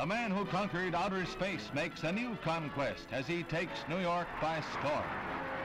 The man who conquered outer space makes a new conquest as he takes New York by storm.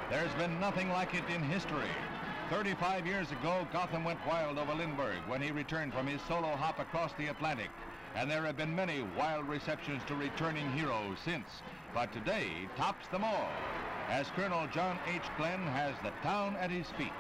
There's been nothing like it in history. 35 years ago, Gotham went wild over Lindbergh when he returned from his solo hop across the Atlantic. And there have been many wild receptions to returning heroes since. But today tops them all, as Colonel John H. Glenn has the town at his feet.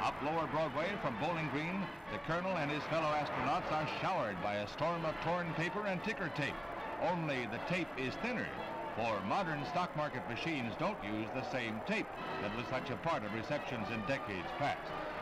Up Lower Broadway from Bowling Green, the Colonel and his fellow astronauts are showered by a storm of torn paper and ticker tape. Only the tape is thinner, for modern stock market machines don't use the same tape that was such a part of receptions in decades past.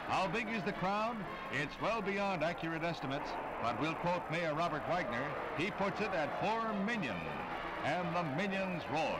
How big is the crowd? It's well beyond accurate estimates, but we'll quote Mayor Robert Wagner. He puts it at four million, and the millions roar.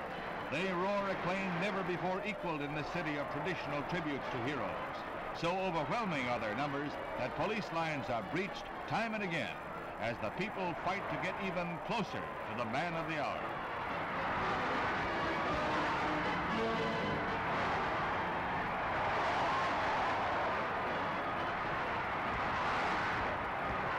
They roar acclaim never before equaled in the city of traditional tributes to heroes. So overwhelming are their numbers that police lines are breached time and again as the people fight to get even closer to the man of the hour.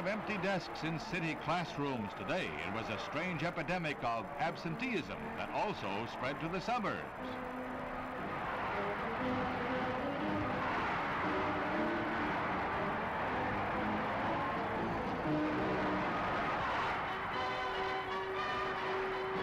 Of empty desks in city classrooms today. It was a strange epidemic of absenteeism that also spread to the suburbs.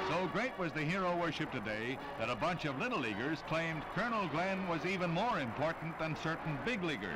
So great was the hero worship today that a bunch of little leaguers claimed Colonel Glenn was even more important than certain big leaguers.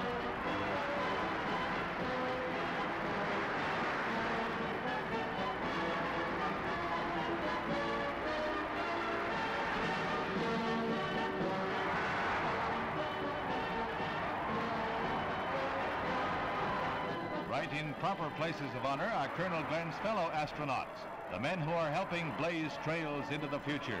In proper places of honor are Colonel Glenn's fellow astronauts, the men who are helping blaze trails into the future.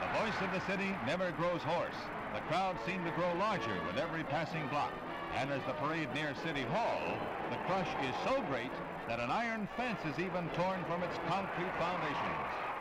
The voice of the city never grows hoarse. The crowd seem to grow larger with every passing block. And as the parade nears City Hall, the crush is so great that an iron fence is even torn from its concrete foundations.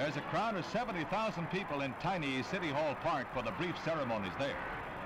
There's a crowd of 70,000 people in tiny City Hall Park for the brief ceremonies there.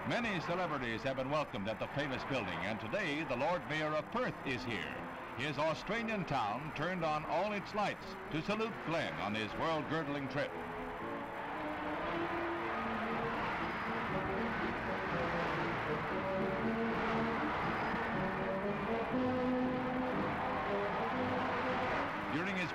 Many celebrities have been welcomed at the famous building, and today the Lord Mayor of Perth is here. His Australian town turned on all its lights to salute Glenn on his world-girdling trip.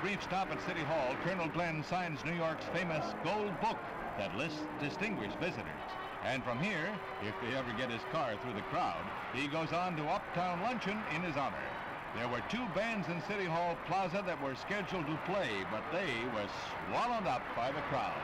Brief stop at City Hall, Colonel Glenn signs New York's famous Gold Book that lists distinguished visitors. And from here, if they ever get his car through the crowd, he goes on to Uptown Luncheon in his honor. There were two bands in City Hall Plaza that were scheduled to play, but they were swallowed up by the crowd.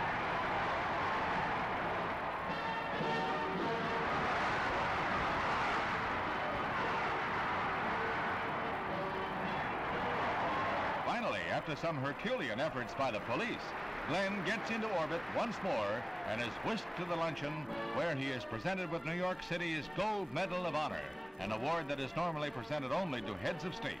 After some Herculean efforts by the police, Glenn gets into orbit once more and is whisked to the luncheon where he is presented with New York City's Gold Medal of Honor, an award that is normally presented only to heads of state.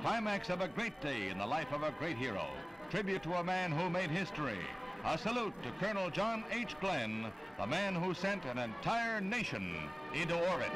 Climax of a great day in the life of a great hero. Tribute to a man who made history. A salute to Colonel John H. Glenn, the man who sent an entire nation into orbit.